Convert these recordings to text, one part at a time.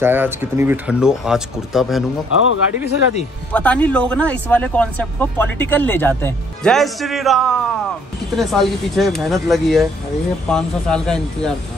चाहे आज कितनी भी ठंड हो आज कुर्ता पहनूँगा। आओ गाड़ी भी सजा दी पता नहीं लोग ना इस वाले कॉन्सेप्ट को पॉलिटिकल ले जाते हैं। जय श्री राम कितने साल के पीछे मेहनत लगी है? अरे ये 500 साल का इंतज़ार था।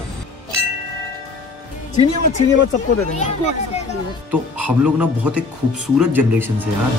चीनी मत चीनी मत सबको दे देंगे। तो हम लोग ना बहुत एक खूबसूरत जनरेशन से यार।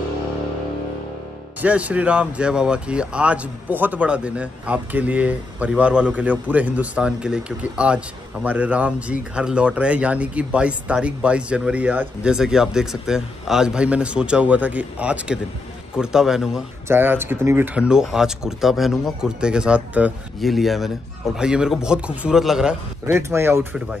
जय श्री राम जय बाबा की। आज बहुत बड़ा दिन है आपके लिए परिवार वालों के लिए और पूरे हिंदुस्तान के लिए क्योंकि आज हमारे राम जी घर लौट रहे हैं यानी कि 22 तारीख 22 जनवरी है आज। जैसे कि आप देख सकते हैं आज भाई मैंने सोचा हुआ था कि आज के दिन कुर्ता पहनूँगा। चाहे आज कितनी भी ठंड हो आज कुर्ता पहनूँगा कुर्ते के साथ ये लिया है मैंने। और भाई ये मेरे को बहुत खूबसूरत लग रहा है। रेट माई आउटफिट भाई।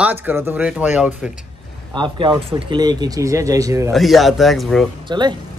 आज करो तुम रेट माई आउटफिट आपके आउटफिट के लिए एक ही चीज़ है जय श्री राम। या थैंक्स ब्रो चले।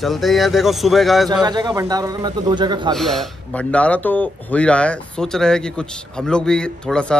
चलते ही हैं। देखो सुबह का जगह इसमें जगह भंडारा हो रहा मैं तो दो जगह खा भी है भंडारा तो हो ही रहा है। सोच रहे हैं कि कुछ हम लोग भी थोड़ा सा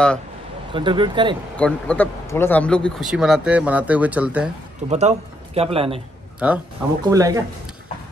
कंट्रीब्यूट करें? मतलब थोड़ा सा हम लोग भी खुशी मनाते हैं मनाते हुए चलते हैं। तो बताओ क्या प्लान है? हाँ? हम को बुलाएगा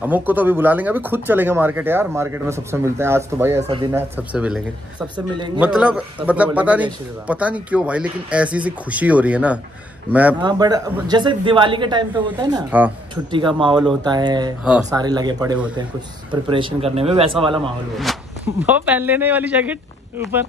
अमुक को तो अभी बुला लेंगे। अभी खुद चलेंगे मार्केट यार। मार्केट में सबसे मिलते हैं। आज तो भाई ऐसा दिन है सबसे मिलेंगे। सबसे मिलेंगे मतलब मतलब पता नहीं पता नहीं क्यों भाई लेकिन ऐसी सी खुशी हो रही है ना। मैं हाँ बट जैसे दिवाली के टाइम पे होता है ना। हाँ। छुट्टी का माहौल होता है। हाँ। और सारे लगे पड़े होते हैं कुछ प्रिपरेशन करने में। वैसा वाला माहौल होता है। वो पहन लेने वाली जैकेट ऊपर।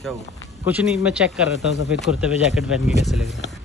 क्या हुआ कुछ नहीं मैं चेक कर रहा था सफ़ेद कुर्ते पे जैकेट पहन के कैसे लग रहा है।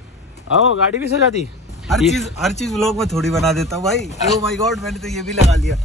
आओ गाड़ी भी सजा दी। हर चीज़ हर चीज़ व्लॉग में थोड़ी बना देता हूँ भाई। ओ माय गॉड मैंने तो ये भी लगा लिया।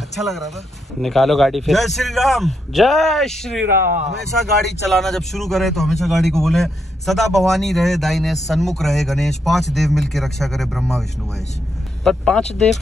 अच्छा लग रहा था। निकालो गाड़ी फिर। जय श्री राम जय श्री राम हमेशा गाड़ी चलाना जब शुरू करे तो हमेशा गाड़ी को बोले सदा भवानी रहे दाइने सन्मुख रहे गणेश पाँच देव मिलके रक्षा करे ब्रह्मा विष्णु महेश। पर पाँच देव?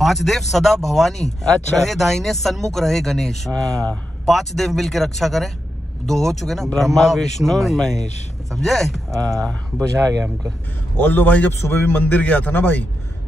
पाँच देव सदा भवानी अच्छा। रहे दाइने सन्मुख रहे गणेश। हाँ। पाँच देव मिलके रक्षा करे। दो हो चुके ना ब्रह्मा विष्णु महेश। समझे? हाँ बुझा गया हमको। ऑल दो भाई जब सुबह भी मंदिर गया था ना भाई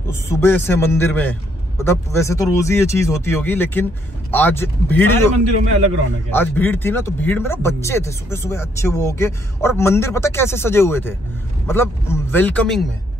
तो सुबह से मंदिर में मतलब वैसे तो रोज ही ये चीज़ होती होगी लेकिन आज भीड़ जो मंदिरों में अलग रौनक है। आज भीड़ थी ना तो भीड़ में ना बच्चे थे सुबह सुबह अच्छे वो होके और मंदिर पता कैसे सजे हुए थे? मतलब वेलकमिंग में।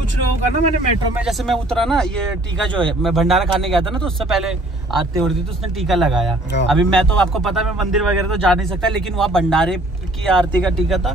कुछ लोगों का ना मैंने मेट्रो में जैसे मैं उतरा ना ये टीका जो है मैं भंडारा खाने गया था ना तो उससे पहले आते हो रही थी तो उसने टीका लगाया। हाँ। अभी मैं तो आपको पता है मैं मंदिर वगैरह तो जा नहीं सकता लेकिन वहाँ भंडारे की आरती का टीका था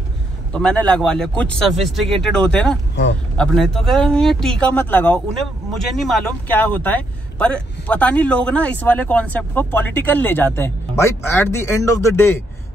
तो मैंने लगवा लिया। कुछ सोफिस्टिकेटेड होते हैं ना हाँ। अपने तो ये टीका मत लगाओ। उन्हें मुझे नहीं मालूम क्या होता है पर पता नहीं लोग ना इस वाले कॉन्सेप्ट को पॉलिटिकल ले जाते हैं। भाई at the end of the day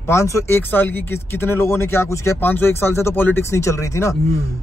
501 साल की किस, कितने लोगों ने क्या कुछ किया? 501 साल से तो पॉलिटिक्स नहीं चल रही थी ना।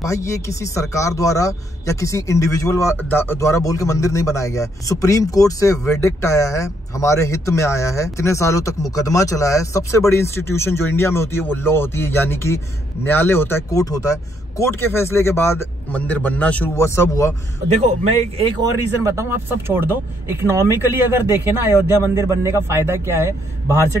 भाई ये किसी सरकार द्वारा या किसी इंडिविजुअल द्वारा बोल के मंदिर नहीं बनाया गया है। सुप्रीम कोर्ट से वेडिक्ट आया है हमारे हित में आया है इतने सालों तक मुकदमा चला है। सबसे बड़ी इंस्टीट्यूशन जो इंडिया में होती है वो लॉ होती है यानी कि न्यायालय होता है कोर्ट होता है। कोर्ट के फैसले के बाद मंदिर बनना शुरू हुआ सब हुआ। देखो मैं एक, एक और रीजन बताऊँ आप सब छोड़ दो। इकोनॉमिकली अगर देखें ना अयोध्या मंदिर बनने का फ़ायदा क्या है? बाहर से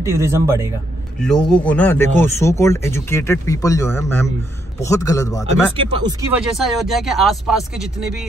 टूरिज़्म बढ़ेगा। लोगों को ना देखो सो कॉल्ड एजुकेटेड पीपल जो है मैम बहुत गलत बात है। मैं उसकी उसकी वजह से अयोध्या के आसपास के जितने भी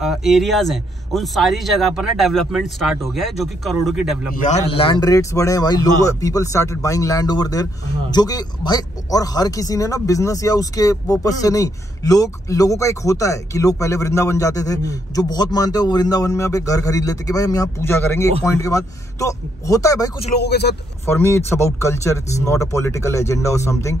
एरियाज़ हैं उन सारी जगह पर ना डेवलपमेंट स्टार्ट हो गया है जो कि करोड़ों की डेवलपमेंट यार लैंड रेट्स बढ़े हैं भाई। लोग people started buying land over there. जो कि भाई और हर किसी ने ना बिज़नेस या उसके पर्पज से नहीं लोग लोगों का एक होता है कि लोग पहले वृंदावन जाते थे। जो बहुत मानते हैं वो वृंदावन में अब एक घर खरीद लेते कि भाई हम यहाँ पूजा करेंगे एक पॉइंट के बाद। तो होता है भाई कुछ लोगों के साथ। For me it's about culture it's not a political agenda और समथिंग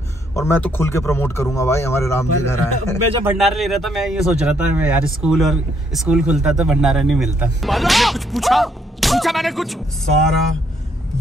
और मैं तो खुल के प्रमोट करूँगा भाई। हमारे राम जी घर आए। मैं जब भंडारा ले रहा था मैं ये सोच रहा था मैं यार स्कूल और स्कूल खुलता तो भंडारा नहीं मिलता। कुछ पूछा? पूछा मैंने कुछ। सारा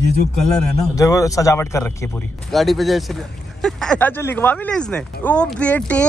ये जो कलर है ना। देखो सजावट कर रखी है पूरी। गाड़ी पे जैसे अच्छा लिखवा भी ले इसने। ओ बेटे।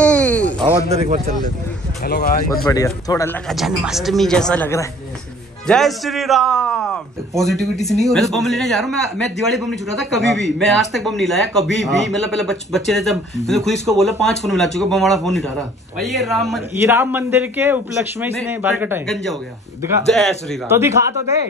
आओ अंदर एक बार चल लेते हेलो गाइस बहुत बढ़िया। थोड़ा लगा जन्माष्टमी जैसा लग रहा है। जय श्री राम पॉजिटिविटी से नहीं हो मैं तो बम लेने जा रहा हूँ मैं मैं दिवाली बम नहीं छुटा था कभी भी। मैं आज तक बम नहीं लाया कभी भी। मतलब पहले बच, बच्चे थे जब मैंने खुद इसको बोला पाँच फ़ोन मिला चुका बम वाला फ़ोन नहीं उठा रहा। भाई ये राम ये राम मंदिर के उपलक्ष्य में इसने बाहर कटाए। गंजा हो गया। दिखा जय श्री राम तो दिखा तो दे।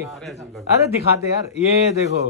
अरे दिखाते यार। ये देखो।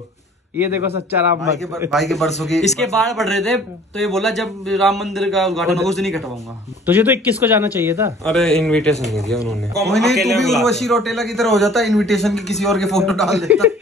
ये देखो सच्चा राम भाई के बर, भाई के बरसों की इसके बाल बढ़ रहे थे तो ये बोला जब राम मंदिर का उद्घाटन होगा उस दिन ही कटवाऊँगा। तुझे तो इक्कीस को जाना चाहिए था। अरे इनविटेशन नहीं दिया उन्होंने। कोई नहीं तू भी उर्वशी रोटेला की तरह हो जाता इनविटेशन की किसी और के फ़ोटो डाल देता।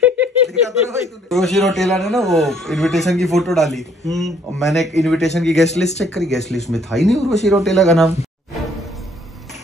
तूने? उर्वशी रोटेला ने ना वो इनविटेशन की फ़ोटो डाली। और मैंने इनविटेशन की गेस्ट लिस्ट चेक करी। गेस्ट लिस्ट में था ही नहीं उर्वशी रोटेला का नाम।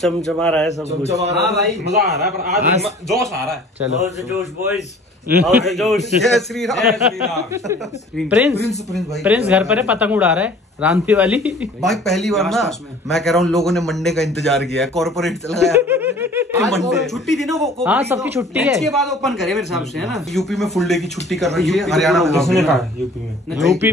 चमचमा रहा है सब कुछ। हाँ। भाई। मज़ा आ रहा है पर आज जोश आ रहा है। चलो। जोश बॉयज़ जय Shri Ram. Prince Prince Prince भाई। प्रिंस घर पर है पतंग उड़ा रहा है। रांधी वाली। भाई पहली बार ना मैं। कह रहा हूँ लोगों ने मंडे का इंतज़ार किया है कॉर्पोरेट चला गया। छुट्टी थी ना वो हाँ, सबकी छुट्टी है। के बाद ओपन करे मेरे हिसाब से है ना? यूपी में फुल डे की छुट्टी कर रखी है। हरियाणा में। यूपी में? यूपी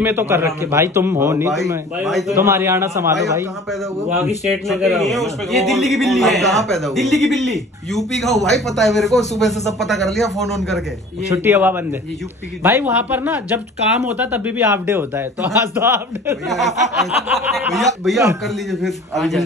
में तो कर रखे भाई तुम हो नहीं तो- तुम हरियाणा संभालो भाई कहाँ पैदा की स्टेट में हुआ ये दिल्ली की बिल्ली है। कहाँ पैदा हुए? दिल्ली की बिल्ली। यूपी का हूँ भाई पता है मेरे को सुबह से सब पता कर लिया फ़ोन ऑन करके। छुट्टी हवा बंद है। यूपी की भाई वहाँ पर ना जब काम होता है तभी भी हाफ़ डे होता है। तो आज तो हाफ़ डे भैया भैया आप कर लीजिए फिर।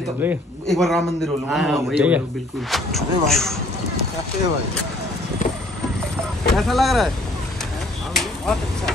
हूँ। एक बार राम मंदिर हाँ, बिल्कुल अरे भाई अरे भाई। कैसा लग रहा है? बहुत अच्छा।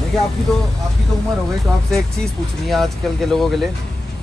देखिए आपकी तो आपकी तो उम्र हो गई तो आपसे एक चीज़ पूछनी है आजकल के लोगों के लिए।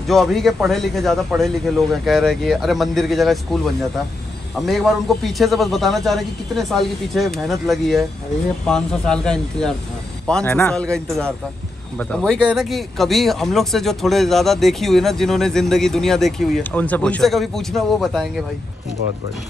जो अभी के पढ़े लिखे ज़्यादा पढ़े लिखे लोग हैं कह रहे हैं कि अरे मंदिर की जगह स्कूल बन जाता। हम एक बार उनको पीछे से बस बताना चाह रहे हैं कि कितने साल के पीछे मेहनत लगी है। अरे ये पाँच सौ साल का इंतज़ार था। पाँच सौ साल का इंतज़ार था। बताओ। वही कहे ना कि कभी हम लोग से जो थोड़े ज़्यादा देखी हुई है ना जिन्होंने ज़िंदगी दुनिया देखी हुई है उनसे उनसे कभी पूछना वो बताएँगे भाई। बहुत बढ़िया।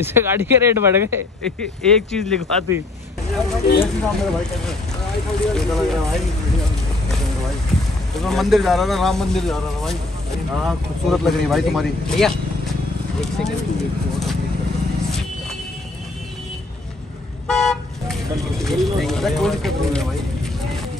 इससे गाड़ी के रेट बढ़ गए। एक चीज़ लिखवा दी तो मंदिर जा रहा था राम मंदिर जा रहा था भाई। हाँ खूबसूरत लग रही है भाई तुम्हारी। भैया दिक्कत नहीं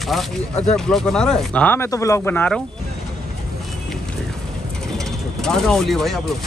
है हाँ अच्छा ब्लॉग बना रहा है? हाँ मैं तो ब्लॉग बना रहा हूँ। कहाँ कहाँ हो लिए भाई आप लोग?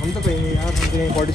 हम तो कहीं नहीं यार बॉडी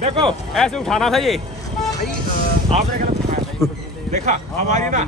देखो ऐसे उठाना था ये। आपने गलत उठाया था देखा हमारी आ रही ना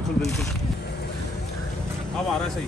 अब आ रहा है सही।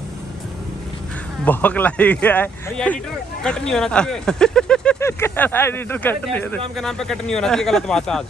भौक लाई गया है। भाई एडिटर कट नहीं होना चाहिए। कह रहा है एडिटर कट नहीं हो रहा। राम के नाम पे कट नहीं होना चाहिए गलत बात है आज।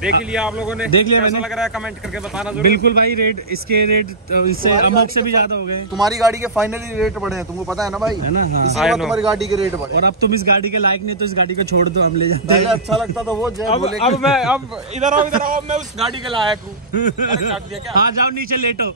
देख लिया आप लोगों ने। देख लिया कैसा मैंने। लग रहा है कमेंट करके बताना ज़रूर। बिल्कुल भाई रेट इसके रेट इससे अमोक से भी ज़्यादा हो गए। तुम्हारी गाड़ी के फाइनली रेट बढ़े हैं तुमको पता है ना भाई? है ना हाँ। तुम्हारी गाड़ी के रेट बढ़े। और अब तुम इस गाड़ी के लायक नहीं तो इस गाड़ी को छोड़ दो हम ले जाते हैं। अच्छा लगता था वो जय अब अब मैं अब इधर आओ इधर आओ मैं उस गाड़ी के लायक हूँ। अरे काट दिया क्या? हाँ जाओ नीचे लेटो।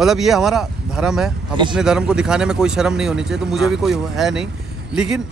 मतलब ये हमारा धर्म है। हम अपने धर्म को दिखाने में कोई शर्म नहीं होनी चाहिए तो मुझे भी कोई है नहीं। लेकिन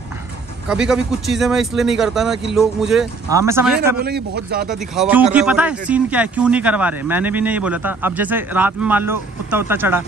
कभी कभी कुछ चीज़ें मैं इसलिए नहीं करता ना कि लोग मुझे हाँ मैं समझ कर- बोले कि बहुत ज़्यादा दिखावा क्योंकि पता है सीन क्या है? क्यों नहीं करवा रहे? मैंने भी नहीं बोला था। अब जैसे रात में मान लो कुत्ता उत्ता चढ़ा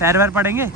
पैर वैर पड़ेंगे?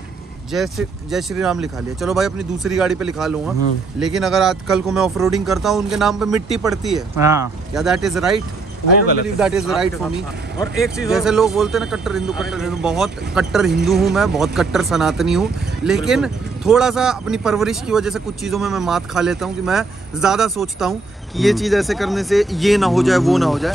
जय श्री जय श्री राम लिखा लिया। चलो भाई अपनी दूसरी गाड़ी पे लिखा लूँगा। हम्म। लेकिन अगर आज कल को मैं ऑफ़ करता हूँ उनके नाम पे मिट्टी पड़ती है। हाँ। Yeah that is right I don't believe that is right for me और एक चीज़ जैसे लोग बोलते हैं ना कट्टर हिंदू कट्टर हिंदू बहुत कट्टर हिंदू हूँ मैं बहुत कट्टर सनातनी हूँ। लेकिन थोड़ा सा अपनी परवरिश की वजह से कुछ चीज़ों में मैं मात खा लेता हूँ कि मैं ज़्यादा सोचता हूँ कि ये चीज़ ऐसे करने से ये ना हो जाए वो ना हो जाए।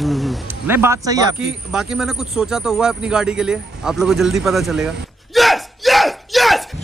नहीं बात सही है बाकी बाकी मैंने कुछ सोचा तो हुआ है अपनी गाड़ी के लिए। आप लोगों को जल्दी पता चलेगा।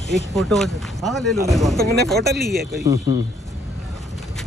एक फ़ोटो हाँ ले लो ले लो। तुमने फ़ोटो ली है कोई?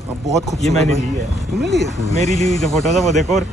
अब बहुत खूबसूरत ये मैंने ली है। तुमने ली है? मेरी ली हुई जो फ़ोटो था वो देखो और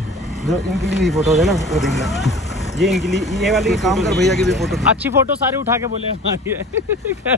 जो इनके लिए फ़ोटो है ना वो देखना ये इनके लिए ये वाली काम कर भैया की भी फ़ोटो अच्छी फ़ोटो सारे उठा के बोले हमारी। है। है,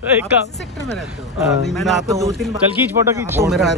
सेक्टर में रहते हो? हूँ चल खींच फ़ोटो खींच। तो मेरा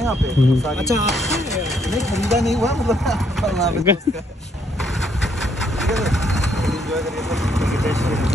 यहाँ पे? अच्छा नहीं खरीदा नहीं हुआ? मतलब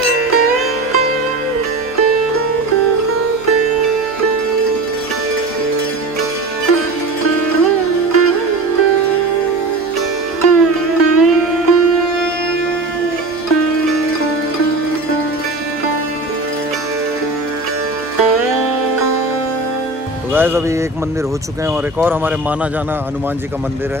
अभी एक मंदिर हो चुके हैं और एक और हमारे माना जाना हनुमान जी का मंदिर है।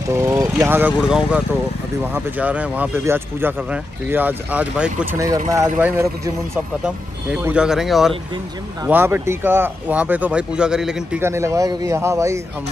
तो यहाँ का गुड़गांव का तो अभी वहाँ पे जा रहे हैं वहाँ पे भी आज पूजा कर रहे हैं। क्योंकि आज आज भाई कुछ नहीं करना है। आज भाई मेरा तो जिम उन सब खत्म यही पूजा करेंगे और वहाँ पे टीका वहाँ पे तो भाई पूजा करी लेकिन टीका नहीं लगवाया क्योंकि यहाँ भाई हम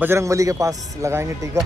बजरंग बली के पास लगाएँगे टीका।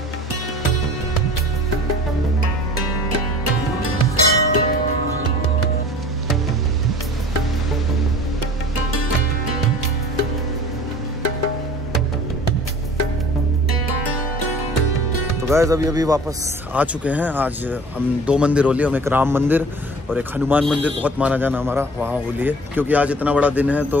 गाइस अभी अभी वापस आ चुके हैं। आज हम दो मंदिर होली हम एक राम मंदिर और एक हनुमान मंदिर बहुत माना जाना हमारा वहाँ होली है। क्योंकि आज इतना बड़ा दिन है तो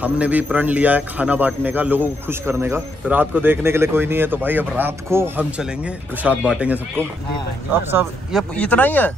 हमने भी प्रण लिया है खाना बांटने का लोगों को खुश करने का। तो रात को देखने के लिए कोई नहीं है तो भाई अब रात को हम चलेंगे। प्रसाद बांटेंगे सबको। अब सब ये इतना ही है?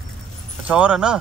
अच्छा और है ना?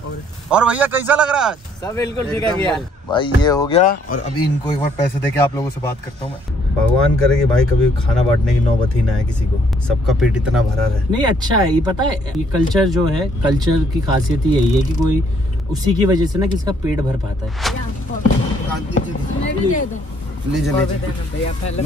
और भैया कैसा लग रहा है सब बिल्कुल ठीक है भाई ये हो गया। और अभी इनको एक बार पैसे देके आप लोगों से बात करता हूँ मैं। भगवान करे कि भाई कभी खाना बांटने की नौबत ही ना आए किसी को। सबका पेट इतना भरा रहे। नहीं अच्छा है ये पता है ये कल्चर जो है कल्चर की खासियत ही यही है कि कोई उसी की वजह से ना किसका पेट भर पाता है।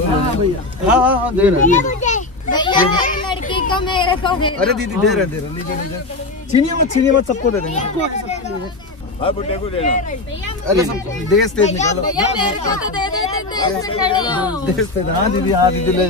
हाँ हाँ हाँ दे रहे भैया मेरी लड़की को मेरे को अरे दीदी दे रहे दे रहे छीनिए मत छीनिए मत सबको दे देंगे। निकालो। भैया मेरे को देना अरे देश तेज हूँ देश तेज हाँ दीदी हाँ दीदी ले।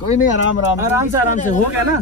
कोई नहीं आराम आराम। आराम से आराम से हो गया ना?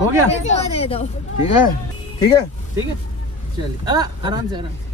हो। गया? दे दो। ठीक है? ठीक है? ठीक है? चलिए। आ, आराम से आराम से।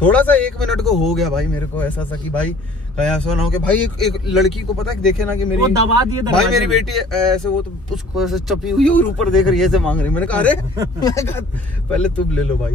थोड़ा सा एक मिनट को हो गया भाई मेरे को ऐसा सा कि भाई ऐसा ना हो कि भाई एक, एक लड़की को पता है देखे ना कि मेरी वो दबा दिए भाई मेरी बेटी ऐसे वो तो उसको ऐसे चपी हुई और ऊपर देख रही है ऐसे मांग रही है। मैंने कहा अरे! कहा, पहले तुम ले लो भाई।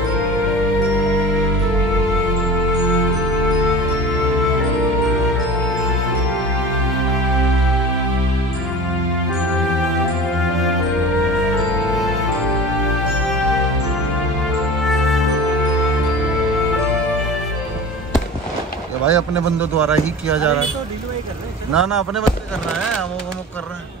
भाई अपने बंदों द्वारा ही किया जा रहा है। ना ना अपने बंदे कर रहा है अमुक अमुक कर रहे हैं।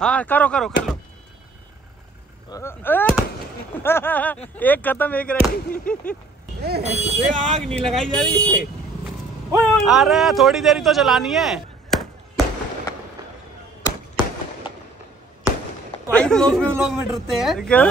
हाँ करो करो कर लो। एक खत्म एक रही ये आग नहीं लगाई जा रही इससे अरे थोड़ी देरी तो चलानी है। लोग में लोग में डरते हैं। क्यों?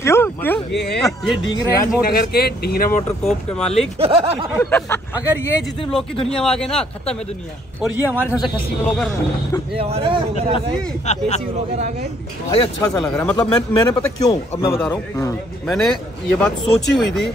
क्यों? क्यों? ये है ये ढींगरा नगर के ढींगरा मोटर कोप के मालिक। अगर ये जितने लोग की दुनिया में आ गए ना खत्म है दुनिया। और ये हमारे सबसे खस्सी ब्लॉगर ये हमारे ब्लॉगर आ गए देसी ब्लॉगर आ गए। भाई अच्छा सा लग रहा है। मतलब मैं मैंने पता क्यों? अब मैं बता रहा हूँ। मैंने ये बात सोची हुई थी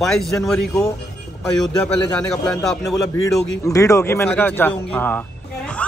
बाईस जनवरी को अयोध्या पहले जाने का प्लान था। आपने बोला भीड़ होगी। भीड़ होगी मैंने कहा। हाँ।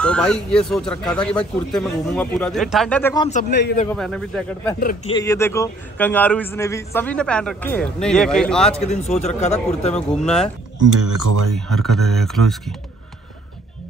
तो भाई ये सोच रखा था कि भाई कुर्ते में घूमूँगा पूरा दिन। ठंड है देखो हम सबने ये देखो मैंने भी जैकेट पहन रखी है ये देखो कंगारू इसने भी सभी ने पहन रखी है। नहीं, ये भाई, आज के दिन सोच रखा था कुर्ते में घूमना है। ये देखो भाई हरकतें देख लो इसकी।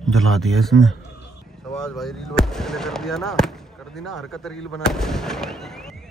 जला दिया इसने। सवाज भाई रील कर दिया ना कर दी ना हरकत रील बना दी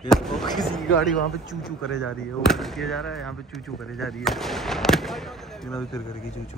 किसी की गाड़ी वहाँ पे चू चू करे जा रही है वो किया जा रहा है यहाँ पे चू चू करे जा रही है। फिर करेगी चू चू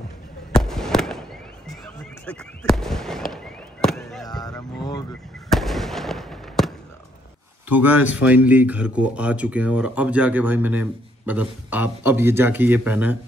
तो गाइस फाइनली घर को आ चुके हैं और अब जाके भाई मैंने मतलब आप, अब ये जाके ये पहना है।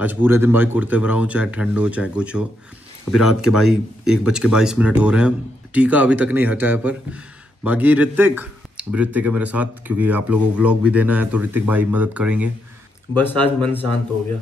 आज पूरे दिन भाई कुर्ते में चाहे ठंड हो, चाहे कुछ हो। अभी रात के भाई एक बज के बाईस मिनट हो रहे हैं। टीका अभी तक नहीं हटा है पर। बाकी ऋतिक, अब ऋतिक है मेरे साथ, क्योंकि आप लोगों को व्लॉग भी देना है तो ऋतिक भाई मदद करेंगे। बस आज मन शांत हो गया।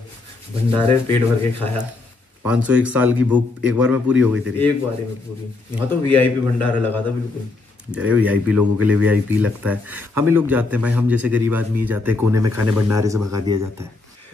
भंडारे पेट भर के खाया। 501 साल की भूख एक बार में पूरी हो गई तेरी? एक बार में पूरी। यहाँ तो वीआईपी भंडारा लगा था बिल्कुल। अरे वीआईपी लोगों के लिए वीआईपी लगता है। हम ही लोग जाते हैं भाई हम जैसे गरीब आदमी ही जाते हैं कोने में खाने भंडारे से भगा दिया जाता है।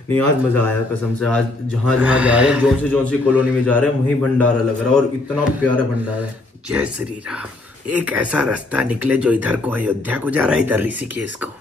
नहीं आज मज़ा आया कसम से। आज जहाँ जहाँ जा रहे हैं जौन से जौन सी कॉलोनी में जा रहे हैं वहीं भंडारा लग रहा है और इतना प्यारा भंडारा है। जय श्री राम। एक ऐसा रास्ता निकले जो इधर को अयोध्या को जा रहा है इधर ऋषिकेश को।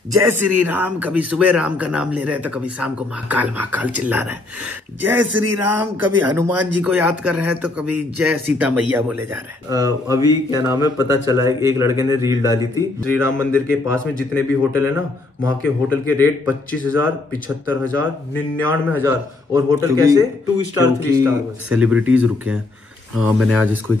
जय श्री राम कभी सुबह राम का नाम ले रहे हैं तो कभी शाम को महाकाल महाकाल चिल्ला रहे हैं। जय श्री राम कभी हनुमान जी को याद कर रहे हैं तो कभी जय सीता मैया बोले जा रहे हैं। अभी क्या नाम है पता चला है एक लड़के ने रील डाली थी। श्री राम मंदिर के पास में जितने भी होटल है ना वहाँ के होटल के रेट पच्चीस हज़ार पिछहत्तर हज़ार निन्यानवे हज़ार और होटल कैसे? Two star three star celebrities रुके हैं। हाँ मैंने आज इसको एक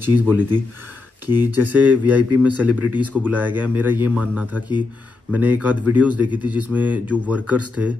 चीज़ बोली थी कि जैसे वीआईपी में सेलिब्रिटीज को बुलाया गया मेरा ये मानना था कि मैंने एक आध वीडियोस देखी थी जिसमें जो वर्कर्स थे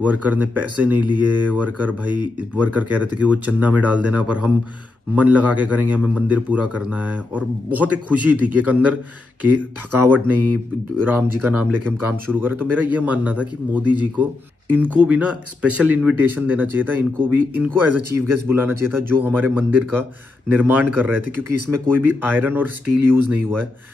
वर्कर ने पैसे नहीं लिए वर्कर भाई वर्कर कह रहे थे कि वो चंदा में डाल देना, पर हम मन लगा के करेंगे, हमें मंदिर पूरा करना है। और बहुत एक खुशी थी कि एक अंदर कि थकावट नहीं, राम जी का नाम लेके हम काम शुरू करें। तो मेरा ये मानना था कि मोदी जी को, इनको भी ना स्पेशल इनविटेशन देना चाहिए था, इनको भी, इनको एज अ चीफ गेस्ट बुलाना चाहिए था जो हमारे मंदिर का निर्माण कर रहे थे, क्योंकि इसमें कोई भी आयरन और स्टील यूज़ नहीं हुआ है।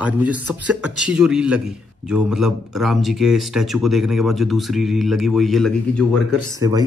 आज मुझे सबसे अच्छी जो रील लगी जो मतलब राम जी के स्टैचू को देखने के बाद जो दूसरी रील लगी वो ये लगी कि जो वर्कर्स थे भाई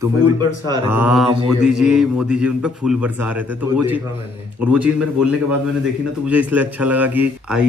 तुम्हें फूल बरसा रहे थे हाँ मोदी जी, मोदी जी वो- मोदी जी उन पे फूल बरसा रहे थे। तो वो वो चीज़ और वो चीज़ मेरे बोलने के बाद मैंने देखी ना तो मुझे इसलिए अच्छा लगा कि I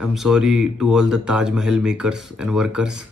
I am sorry to all the Taj Mahal makers and workers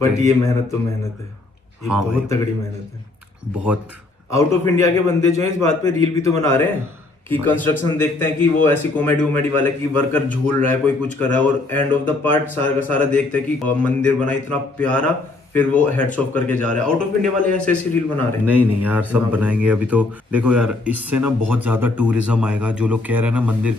but ये मेहनत तो मेहनत है। ये हाँ बहुत तगड़ी मेहनत है। बहुत। आउट ऑफ़ इंडिया के बंदे जो है इस बात पे रील भी तो बना रहे हैं। कि कंस्ट्रक्शन देखते हैं कि वो ऐसी कॉमेडी वोमेडी वाले की वर्कर झूल रहा है कोई कुछ कर रहा है और एंड ऑफ़ द पार्ट सारा का सारा देखते हैं कि मंदिर बना इतना प्यारा फिर वो हेड्स ऑफ़ करके जा रहे हैं। आउट ऑफ़ इंडिया वाले ऐसे ऐसी रील बना रहे हैं। नहीं नहीं यार सब बनाएँगे। अभी तो देखो यार इससे ना बहुत ज़्यादा टूरिज़्म आएगा। जो लोग कह रहे हैं ना मंदिर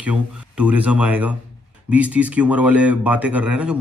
क्यों टूरिज़्म आएगा? बीस तीस की उम्र वाले बातें कर रहे हैं ना जो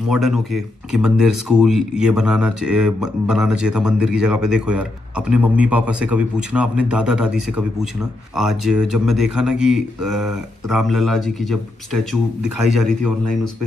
मॉडर्न होके, कि मंदिर स्कूल ये बनाना बनाना चाहिए था मंदिर की जगह पे। देखो यार, अपने मम्मी पापा से कभी पूछना, अपने दादा दादी से कभी पूछना। आज जब मैं देखा ना कि रामलला जी की जब स्टैचू दिखाई जा रही थी ऑनलाइन उस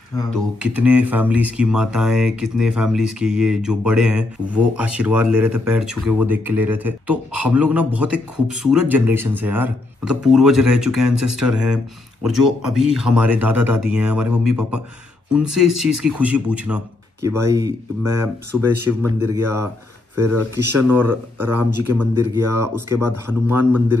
पे तो कितने फैमिलीज़ की माताएँ, कितने फैमिलीज़ के ये जो बड़े हैं, वो आशीर्वाद ले रहे थे, पैर छू के वो देख के ले रहे थे। तो हम लोग ना बहुत एक खूबसूरत जनरेशन से यार। मतलब पूर्वज रह चुके हैं एंसेस्टर हैं, और जो अभी हमारे दादा दादी हैं, हमारे मम्मी पापा, उनसे इस चीज़ की खुशी पूछना कि भाई, मैं सुबह शिव मंदिर गया फिर किशन और राम जी के मंदिर गया उसके बाद हनुमान मंदिर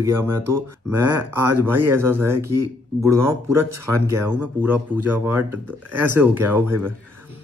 गया मैं तो। मैं आज भाई ऐसा सा है कि गुड़गांव पूरा छान के आया हूँ मैं पूरा पूजा पाठ ऐसे हो आया हूँ भाई मैं।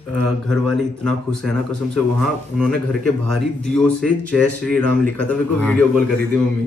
घर वाले इतना खुश है ना कसम से वहाँ उन्होंने घर के बाहर ही दियो से जय श्री राम लिखा था मेरे को हाँ। वीडियो कॉल करी थी मम्मी।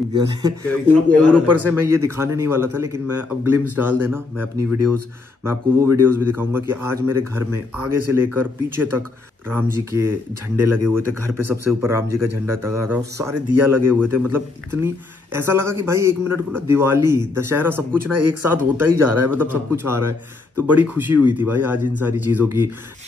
और ऊपर से मैं ये दिखाने नहीं वाला था लेकिन मैं अब ग्लिम्स डाल देना मैं अपनी वीडियोस मैं आपको वो वीडियोस भी दिखाऊँगा कि आज मेरे घर में आगे से लेकर पीछे तक राम जी के झंडे लगे हुए थे। घर पे सबसे ऊपर राम जी का झंडा तगा था और सारे दिया लगे हुए थे। मतलब इतनी ऐसा लगा कि भाई एक मिनट को ना दिवाली दशहरा सब कुछ ना एक साथ होता ही जा रहा है मतलब सब कुछ आ रहा है। तो बड़ी खुशी हुई थी भाई आज इन सारी चीज़ों की।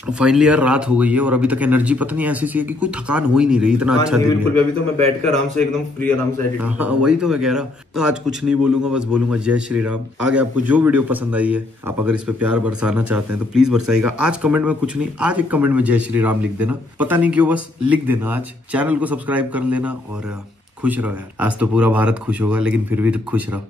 फाइनली यार रात हो गई है और अभी तक एनर्जी पता नहीं ऐसी सी है कि कोई थकान हो ही नहीं रही इतना हाँ, अच्छा दिन बिल्कुल अभी तो मैं बैठ कर आराम से एकदम फ्री आराम से एडिट हाँ वही तो मैं कह रहा तो आज कुछ नहीं बोलूँगा बस बोलूँगा जय श्री राम। आगे आपको जो वीडियो पसंद आई है आप अगर इस पर प्यार बरसाना चाहते हैं तो प्लीज़ बरसाइएगा। आज कमेंट में कुछ नहीं आज एक कमेंट में जय श्री राम लिख देना। पता नहीं क्यों बस लिख देना आज। चैनल को सब्सक्राइब कर लेना और खुश रहो यार। आज तो पूरा भारत खुश होगा, लेकिन फिर भी खुश रहो।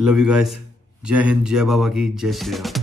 लव यू गाइस जय हिंद, जय बाबा की, जय श्री राम।